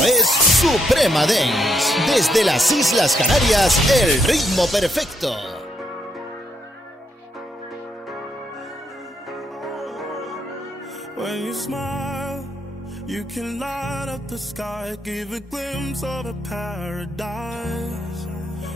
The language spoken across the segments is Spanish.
Esto es Suprema Dance. Desde las Islas Canarias, el ritmo perfecto. When you smile, you can light up the sky, give a glimpse of a paradise.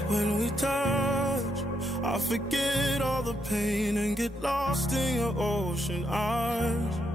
When we touch, I forget all the pain and get lost in your ocean eyes.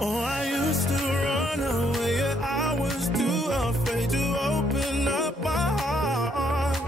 Oh, I used to run away, yeah, I was too afraid to open up my heart.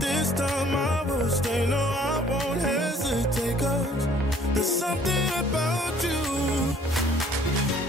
This time I will stay, no, I won't hesitate, cause there's something about you.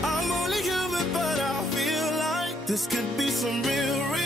I'm only human, but I feel like this could be some real,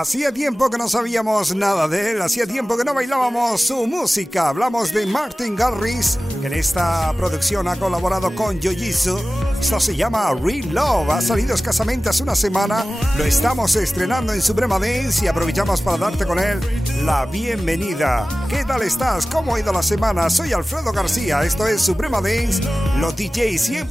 Hacía tiempo que no sabíamos nada de él, hacía tiempo que no bailábamos su música. Hablamos de Martin Garris, que en esta producción ha colaborado con Yoyizu. Esto se llama Real Love, ha salido escasamente hace una semana, lo estamos estrenando en Suprema Dance y aprovechamos para darte con él la bienvenida. ¿Qué tal estás? ¿Cómo ha ido la semana? Soy Alfredo García, esto es Suprema Dance, los DJs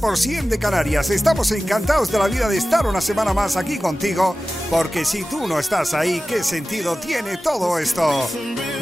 100% de Canarias. Estamos encantados de la vida de estar una semana más aquí contigo, porque si tú no estás ahí, ¿qué sentido tiene todo esto?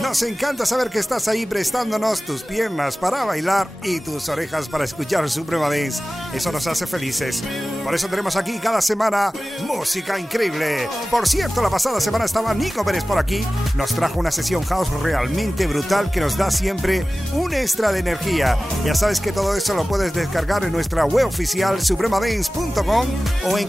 Nos encanta saber que estás ahí prestándonos tus piernas para bailar y tus orejas para escuchar Suprema Dance. Eso nos hace felices. Por eso tenemos aquí cada semana música increíble. Por cierto, la pasada semana estaba Nico Pérez por aquí. Nos trajo una sesión house realmente brutal que nos da siempre un extra de energía. Ya sabes que todo eso lo puedes descargar en nuestra web oficial supremadance.com o en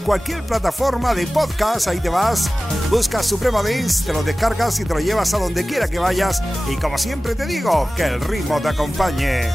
cualquier plataforma de podcast. Ahí te vas, buscas Suprema Dance, te lo descargas y te lo llevas a donde quiera que vayas. Y como siempre te digo, que el ritmo te acompañe.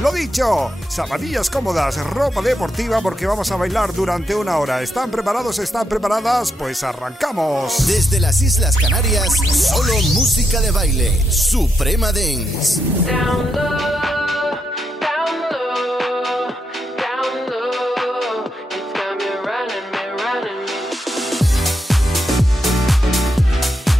Lo dicho, zapatillas cómodas, ropa deportiva porque vamos a bailar durante una hora. ¿Están preparados? ¿Están preparadas? Pues arrancamos. Desde las Islas Canarias, solo música de baile. Suprema Dance.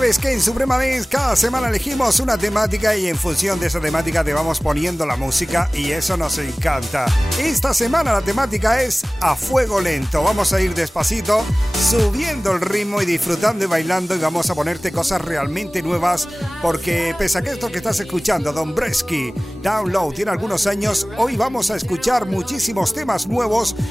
Sabes que en Suprema Dance cada semana elegimos una temática y en función de esa temática te vamos poniendo la música y eso nos encanta. Esta semana la temática es a fuego lento. Vamos a ir despacito, subiendo el ritmo y disfrutando y bailando y vamos a ponerte cosas realmente nuevas porque pese a que esto que estás escuchando, Don Bresky, Download, tiene algunos años, hoy vamos a escuchar muchísimos temas nuevos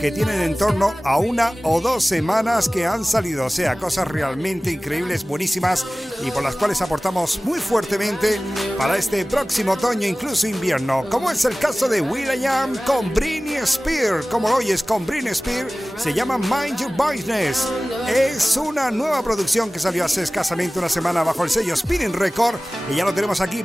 que tienen en torno a una o dos semanas que han salido. O sea, cosas realmente increíbles, buenísimas y por las cuales aportamos muy fuertemente para este próximo otoño, incluso invierno, como es el caso de Will.i.am con Britney Spears. Como lo oyes con Britney Spears, se llama Mind Your Business. Es una nueva producción que salió hace escasamente una semana bajo el sello Spinning Record y ya lo tenemos aquí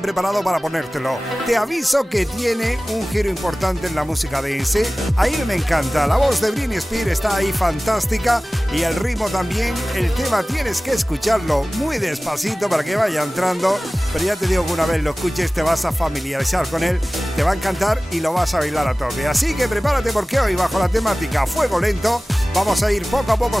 preparado para ponértelo. Te aviso que tiene un giro importante en la música de ese. Ahí me encanta. La voz de Britney Spears está ahí fantástica y el ritmo también. El tema tienes que escucharlo muy despacito para que vaya entrando. Pero ya te digo que una vez lo escuches te vas a familiarizar con él, te va a encantar y lo vas a bailar a tope. Así que prepárate porque hoy bajo la temática Fuego Lento vamos a ir poco a poco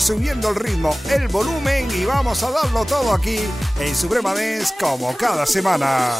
subiendo el ritmo, el volumen y vamos a darlo todo aquí en Suprema Dance como cada semana.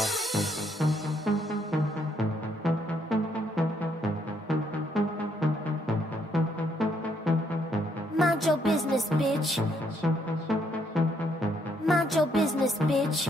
Mind business, bitch. Mind business, bitch.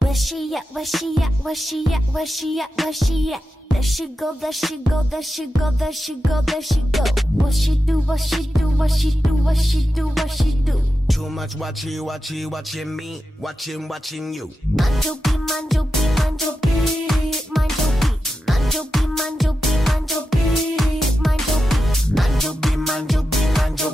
Where she at? Where she at? Where she at? Where she at? Where she at? There she go, there she go, there she go, there she go, there she go. What she do, what she do, what she do, what she do, what she do. Too much watching, watching, watching me, watching, watching you. Mind your beat, mind your beat, mind your beat, mind your beat. Mind your beat, mind your beat, mind your beat, mind your beat. Mind your beat, mind your beat, mind your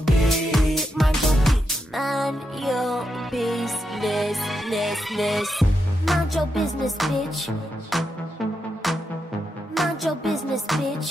beat, mind your beat. Mind your business, ness, ness. Mind your business, bitch. Business, bitch.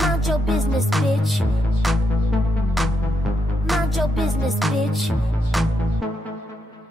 Mind your business, bitch. Mind your business, bitch.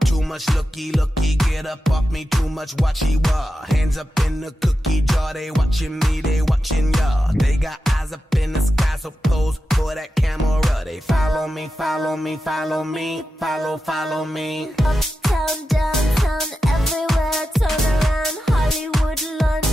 Too much looky, looky, get up off me. Too much watchy wah. Hands up in the cookie jar. They watching me, they watching ya. They got eyes up in the sky, so pose for that camera. They follow me, follow me, follow me, follow, follow me. Uptown, downtown, everywhere. Turn around. Hollywood, London.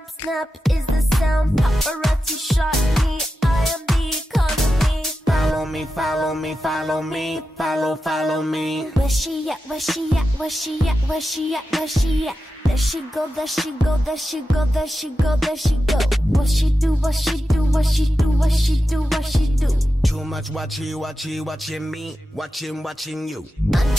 Snap, snap is the sound. Paparazzi shot me. I am the economy. Follow me, follow me, follow me, follow, follow me. Where she at? Where she at? Where she at? Where she at? Where she at? There she go, there she go, there she go, there she go, there she go. What she do? What she do? What she do? What she do? What she do? Too much watchy, watchy, watching me, watching, watching you. Mind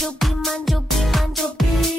your beat, mind your beat, mind your beat,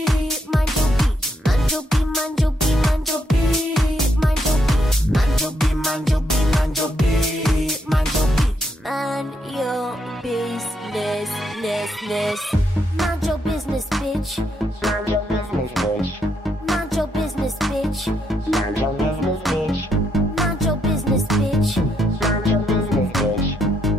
mind your business, ness, ness. Mind your business, bitch.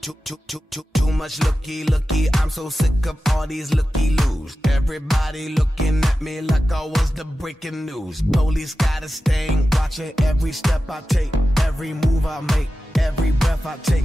Too, too, too, too, too, much looky, looky. I'm so sick of all these looky loos. Everybody looking at me like I was the breaking news. Police got a stain, watching every step I take, every move I make, every breath I take.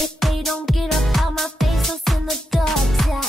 If they don't get up out my face, I'll send the dogs out.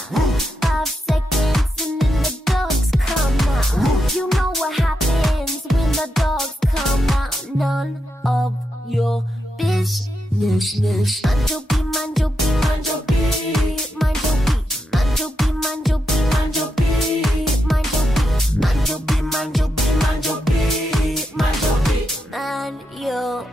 Five seconds and then the dogs come out. You know what happens when the dogs come out. None of your business. Mind your beat, mind your beat, mind your beat, mind your beat. Mind your beat, mind your beat, mind your beat, mind your beat. Mind your beat, mind your beat, mind your beat, mind your beat. Mind your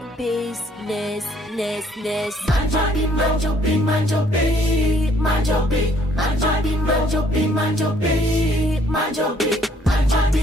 business, ness, ness. Mind your beat, mind your beat, mind your beat,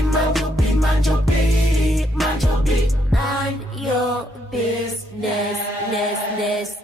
mind your beat. Mind your beat, mind your beat, mind your business, ness, ness.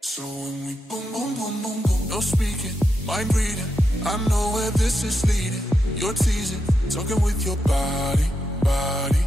So when we boom, boom, boom, boom, boom, no speaking, mind reading. I know where this is leading. You're teasing, talking with your body, body.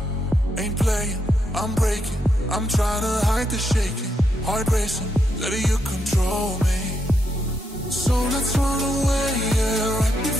Ain't playing, I'm breaking. I'm trying to hide the shaking. Heart racing, letting you control me. So let's run away, yeah. Right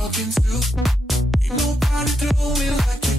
talking to. Ain't nobody do me like you.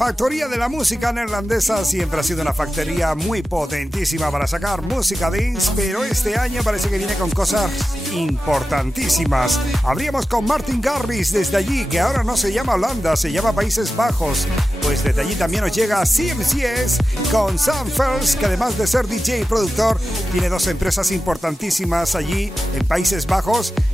Factoría de la música neerlandesa siempre ha sido una factoría muy potentísima para sacar música dance, pero este año parece que viene con cosas importantísimas. Habríamos con Martin Garrix desde allí, que ahora no se llama Holanda, se llama Países Bajos. Pues desde allí también nos llega CMCS con Sam Fells, que además de ser DJ y productor, tiene dos empresas importantísimas allí en Países Bajos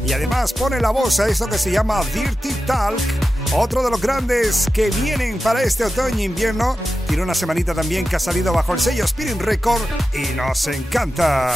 y además pone la voz a esto que se llama Dirty Talk. Otro de los grandes que vienen para este otoño e invierno. Tiene una semanita también que ha salido bajo el sello Spirit Record y nos encanta.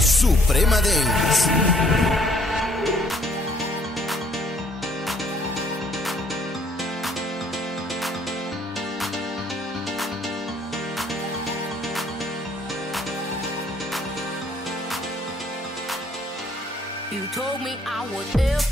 Suprema Dance. You told me I everything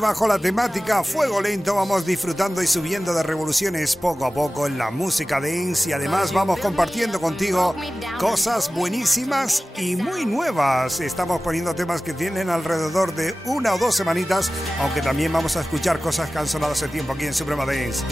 bajo la temática Fuego Lento vamos disfrutando y subiendo de revoluciones poco a poco en la música dance y además vamos compartiendo contigo cosas buenísimas y muy nuevas. Estamos poniendo temas que tienen alrededor de una o dos semanitas, aunque también vamos a escuchar cosas que han sonado hace tiempo aquí en Suprema Dance.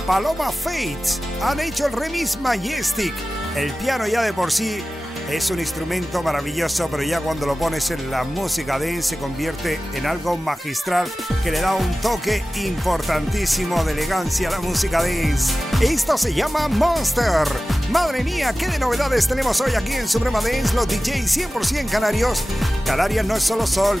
Paloma Fates han hecho el remix Majestic. El piano ya de por sí es un instrumento maravilloso, pero ya cuando lo pones en la música dance se convierte en algo magistral que le da un toque importantísimo de elegancia a la música dance. Esto se llama Monster. Madre mía, qué de novedades tenemos hoy aquí en Suprema Dance, los DJs 100% canarios. Canarias no es solo sol,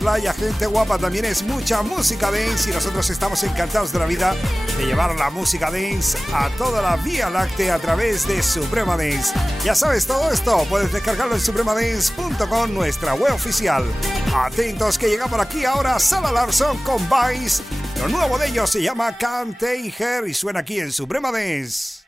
playa, gente guapa, también es mucha música dance y nosotros estamos encantados de la vida de llevar la música dance a toda la Vía Láctea a través de Suprema Dance. Ya sabes todo esto, puedes descargarlo en supremadance.com, nuestra web oficial. Atentos que llega por aquí ahora Sala Larson con Vice. Lo nuevo de ellos se llama Can't Take Her y suena aquí en Suprema Dance.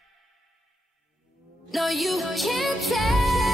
No, you can't take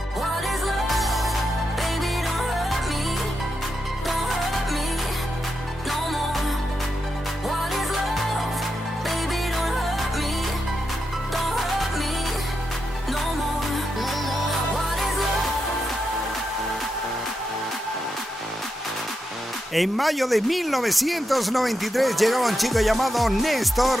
En mayo de 1993 llegaba un chico llamado Néstor,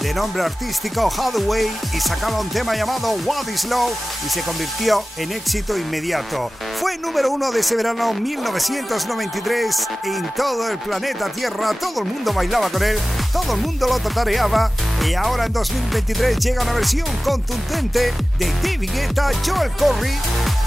de nombre artístico Hathaway, y sacaba un tema llamado What is Love y se convirtió en éxito inmediato. Fue número uno de ese verano 1993 en todo el planeta Tierra. Todo el mundo bailaba con él, todo el mundo lo tatareaba. Y ahora en 2023 llega una versión contundente de David Guetta, Joel Corey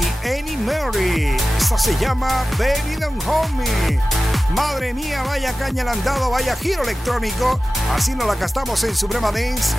y Annie Murray. Esto se llama Baby Don't Hold Me. Madre mía, vaya caña le han dado, vaya giro electrónico. Así nos la gastamos en Suprema Dance.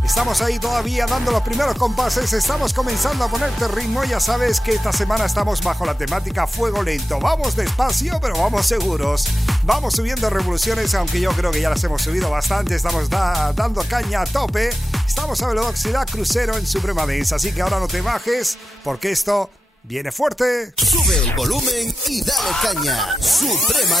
Estamos ahí todavía dando los primeros compases, estamos comenzando a ponerte ritmo. Ya sabes que esta semana estamos bajo la temática fuego lento. Vamos despacio, pero vamos seguros. Vamos subiendo revoluciones, aunque yo creo que ya las hemos subido bastante. Estamos da- dando caña a tope. Estamos a velocidad crucero en Suprema Dance, así que ahora no te bajes, porque esto viene fuerte. Sube el volumen y dale caña. Suprema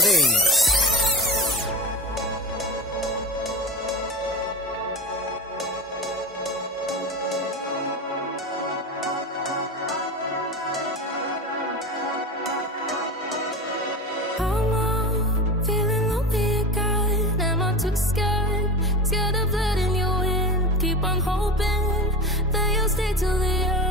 Dance.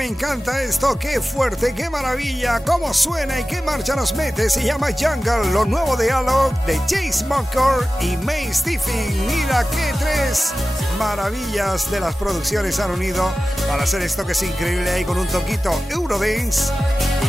Me encanta esto, qué fuerte, qué maravilla, cómo suena y qué marcha nos mete. Se llama Jungle, lo nuevo de Alok de Jace Mocker y May Stephen. Mira qué tres maravillas de las producciones han unido para hacer esto que es increíble ahí con un toquito Eurodance.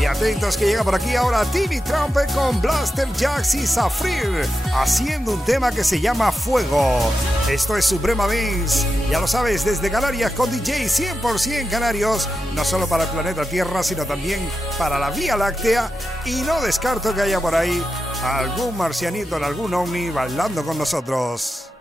Y atentos que llega por aquí ahora TV Trumpet con Blaster Jacks y Safrir haciendo un tema que se llama Fuego. Esto es Suprema Dance, ya lo sabes, desde Canarias con DJ 100% canarios, no solo para el planeta Tierra, sino también para la Vía Láctea. Y no descarto que haya por ahí algún marcianito en algún ovni bailando con nosotros.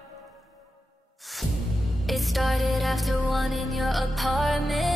It started after one in apartment.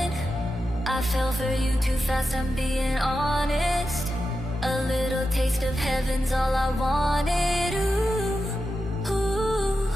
I fell for you too fast, I'm being honest. A little taste of heaven's all I wanted. Ooh, ooh.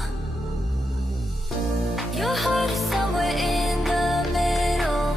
Your heart is somewhere in the middle.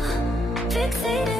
Fixated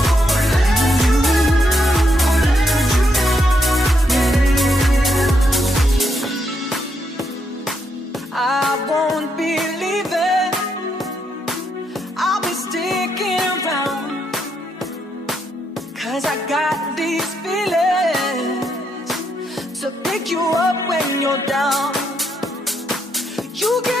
You gave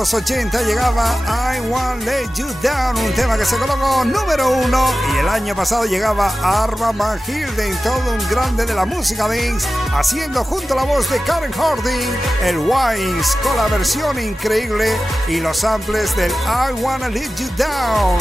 los 80 llegaba I Won't Let You Down, un tema que se colocó número uno y el año pasado llegaba Arma Van Hilden, todo un grande de la música dance, haciendo junto a la voz de Karen Harding el Wines con la versión increíble y los samples del I Wanna Let You Down.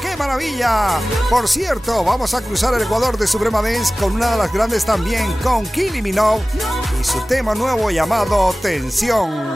¡Qué maravilla! Por cierto, vamos a cruzar el Ecuador de Suprema Dance con una de las grandes también, con Kylie Minogue y su tema nuevo llamado Tensión.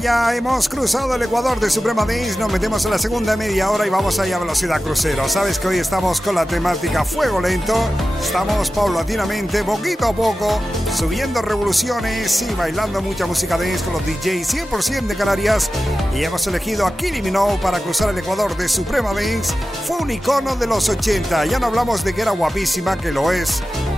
Ella hemos cruzado el Ecuador de Suprema Dance, nos metemos en la segunda media hora y vamos allá a velocidad crucero. Sabes que hoy estamos con la temática fuego lento, estamos paulatinamente, poquito a poco, subiendo revoluciones y bailando mucha música dance con los DJs 100% de Canarias. Y hemos elegido a Kylie Minogue para cruzar el Ecuador de Suprema Dance. Fue un icono de los 80, ya no hablamos de que era guapísima, que lo es,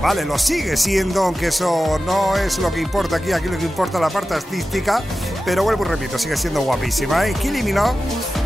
Vale, lo sigue siendo, aunque eso no es lo que importa aquí, aquí lo que importa la parte artística, pero vuelvo y repito, sigue siendo guapísima, ¿eh? Kylie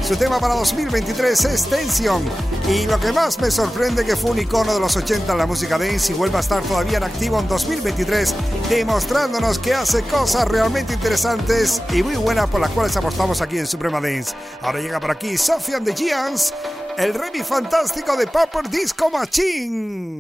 su tema para 2023 es Tension, y lo que más me sorprende que fue un icono de los 80 en la música dance y vuelve a estar todavía en activo en 2023, demostrándonos que hace cosas realmente interesantes y muy buenas por las cuales apostamos aquí en Suprema Dance. Ahora llega por aquí Sophie and the Giants, el remix fantástico de Papa Disco Machine.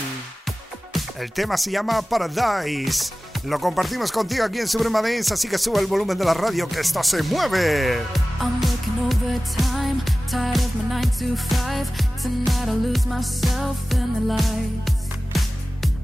El tema se llama Paradise. Lo compartimos contigo aquí en Suprema Dance, así que sube el volumen de la radio que esto se mueve. I'm working overtime, tired of my 9 to 5. Tonight I'll lose myself in the lights.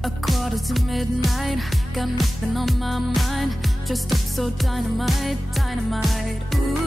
A quarter to midnight, got nothing on my mind. Dressed up so dynamite, dynamite. Ooh,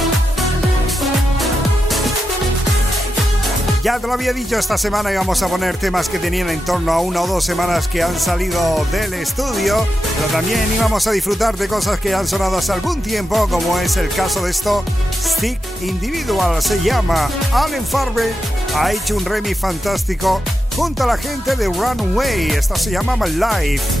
lo había dicho, esta semana íbamos a poner temas que tenían en torno a una o dos semanas que han salido del estudio, pero también íbamos a disfrutar de cosas que han sonado hace algún tiempo, como es el caso de esto, Stick Individual se llama. Allen Farbe ha hecho un remix fantástico junto a la gente de Runway, esta se llama My Life.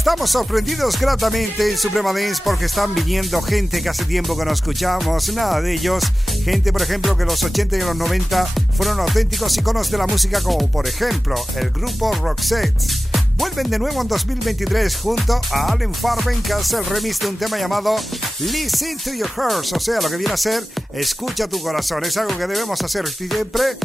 Estamos sorprendidos gratamente en Suprema Dance porque están viniendo gente que hace tiempo que no escuchamos, nada de ellos. Gente, por ejemplo, que los 80 y los 90 fueron auténticos iconos de la música, como por ejemplo el grupo Roxette. Vuelven de nuevo en 2023 junto a Allen Farben que hace el remix de un tema llamado Listen to Your Heart, o sea, lo que viene a ser Escucha tu corazón. Es algo que debemos hacer siempre,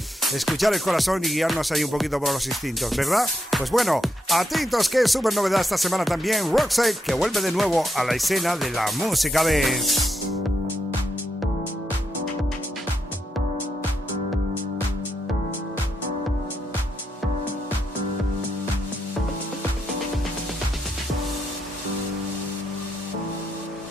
escuchar el corazón y guiarnos ahí un poquito por los instintos, ¿verdad? Pues bueno, atentos que es súper novedad esta semana también Roxette que vuelve de nuevo a la escena de la música dance.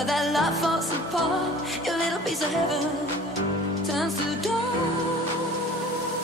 But that love falls apart. Your little piece of heaven turns to dawn.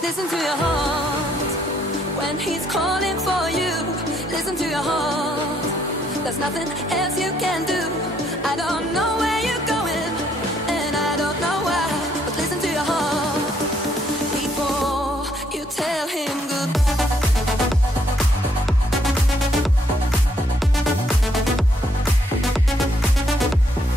Listen to your heart when he's calling for you. Listen to your heart. There's nothing else you can do. I don't know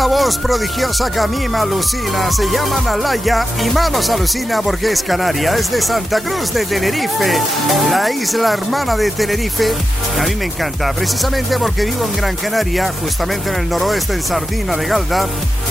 una voz prodigiosa que a mí me alucina. Se llama Nalaya y más nos alucina porque es canaria. Es de Santa Cruz de Tenerife, la isla hermana de Tenerife. que a mí me encanta, precisamente porque vivo en Gran Canaria, justamente en el noroeste, en Sardina de Galda.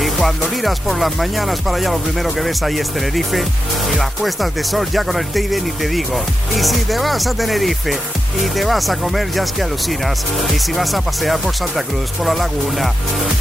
Y cuando miras por las mañanas para allá, lo primero que ves ahí es Tenerife. Y las puestas de sol ya con el Teide ni te digo. Y si te vas a Tenerife y te vas a comer, ya es que alucinas. Y si vas a pasear por Santa Cruz, por la laguna,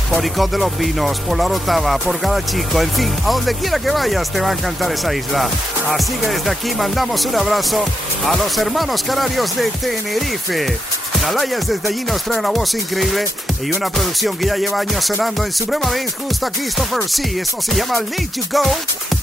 por Icod de los Pinos, por la Orotava, por Chico, en fin, a donde quiera que vayas te va a encantar esa isla. Así que desde aquí mandamos un abrazo a los hermanos canarios de Tenerife. Nalayas desde allí nos trae una voz increíble y una producción que ya lleva años sonando en Suprema Dance justo a Christopher C. Esto se llama Let You Go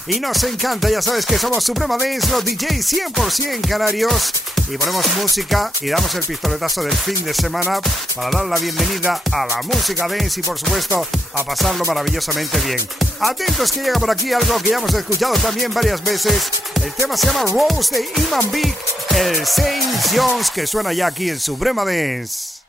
y nos encanta. Ya sabes que somos Suprema Dance, los DJs 100% canarios y ponemos música y damos el pistoletazo del fin de semana para dar la bienvenida a la música dance y por supuesto a pasarlo maravillosamente bien. Atentos que llega por aquí algo que ya hemos escuchado también varias veces. El tema se llama Rose de Iman Big, el Saint Jones que suena ya aquí en Suprema Dance.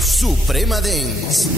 Suprema Dance.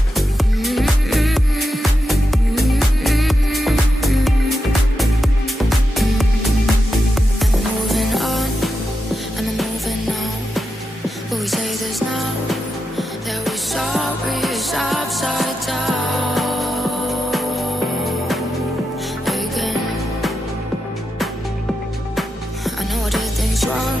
Wrong,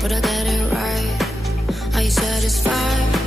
but I get it right. Are you satisfied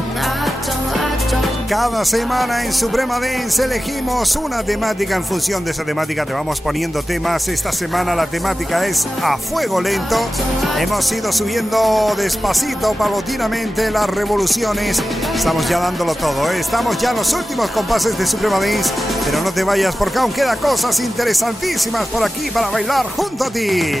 Cada semana en Suprema Dance elegimos una temática. En función de esa temática te vamos poniendo temas. Esta semana la temática es a fuego lento. Hemos ido subiendo despacito, paulatinamente las revoluciones. Estamos ya dándolo todo. ¿eh? Estamos ya en los últimos compases de Suprema Dance. Pero no te vayas porque aún queda cosas interesantísimas por aquí para bailar junto a ti.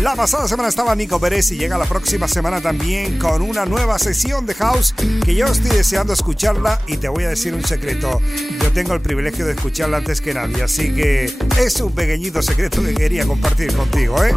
La pasada semana estaba Nico Pérez y llega la próxima semana también con una nueva sesión de house que yo estoy deseando escucharla y te voy a decir un secreto. Yo tengo el privilegio de escucharla antes que nadie, así que es un pequeñito secreto que quería compartir contigo, ¿eh?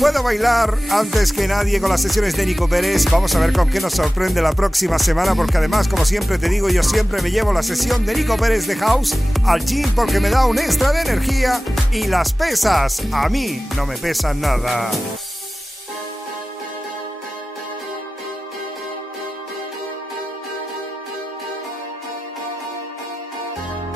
Puedo bailar antes que nadie con las sesiones de Nico Pérez. Vamos a ver con qué nos sorprende la próxima semana, porque además, como siempre te digo, yo siempre me llevo la sesión de Nico Pérez de House al gym porque me da un extra de energía y las pesas a mí no me pesan nada.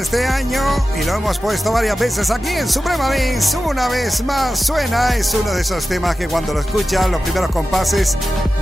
Este año y lo hemos puesto varias veces aquí en Suprema Dance. Una vez más suena, es uno de esos temas que cuando lo escuchas, los primeros compases,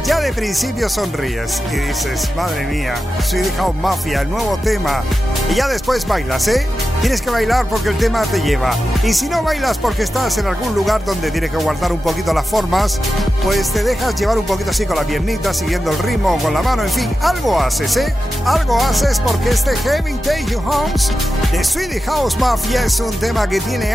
ya de principio sonríes y dices, madre mía, Sweet House Mafia, el nuevo tema. Y ya después bailas, ¿eh? Tienes que bailar porque el tema te lleva. Y si no bailas porque estás en algún lugar donde tienes que guardar un poquito las formas, pues te dejas llevar un poquito así con la piernita, siguiendo el ritmo con la mano, en fin, algo haces, ¿eh? Algo haces porque este Heaven Take You Homes de Sweetie House Mafia es un tema que tiene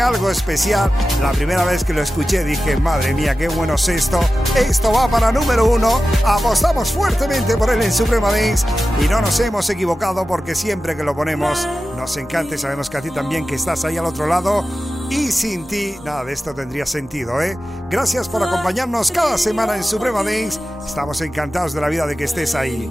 algo especial. La primera vez que lo escuché dije, madre mía, qué bueno es esto. Esto va para número uno. Apostamos fuertemente por él en Suprema Dance y no nos hemos equivocado porque siempre que lo ponemos nos encanta y sabemos que a ti también que estás ahí al otro lado. Y sin ti, nada de esto tendría sentido, ¿eh? Gracias por acompañarnos cada semana en Suprema Dance. Estamos encantados de la vida de que estés ahí.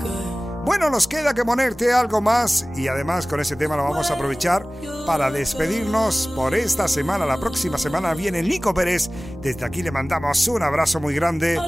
Bueno, nos queda que ponerte algo más y además con ese tema lo vamos a aprovechar para despedirnos por esta semana. La próxima semana viene Nico Pérez. Desde aquí le mandamos un abrazo muy grande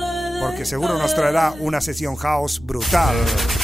porque seguro nos traerá una sesión house brutal.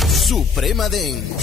Suprema Dance.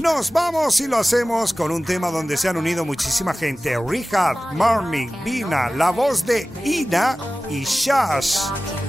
Nos vamos y lo hacemos con un tema donde se han unido muchísima gente. Rehab, Marnie, Vina, la voz de Ina y Shash.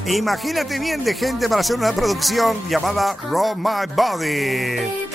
Imagínate bien de gente para hacer una producción llamada Raw My Body.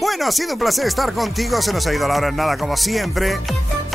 Bueno, ha sido un placer estar contigo. Se nos ha ido la hora en nada como siempre.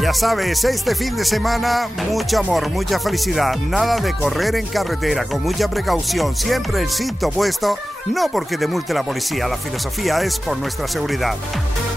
Ya sabes, este fin de semana, mucho amor, mucha felicidad. Nada de correr en carretera, con mucha precaución. Siempre el cinto puesto, no porque te multe la policía. La filosofía es por nuestra seguridad.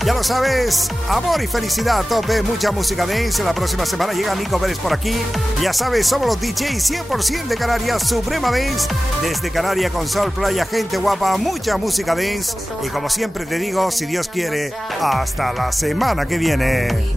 Ya lo sabes, amor y felicidad a tope, mucha música dance. La próxima semana llega Nico Pérez por aquí. Ya sabes, somos los DJs 100% de Canarias, Suprema Dance. Desde Canarias con Sol Playa, gente guapa, mucha música dance. Y como siempre te digo, si Dios quiere, hasta la semana que viene.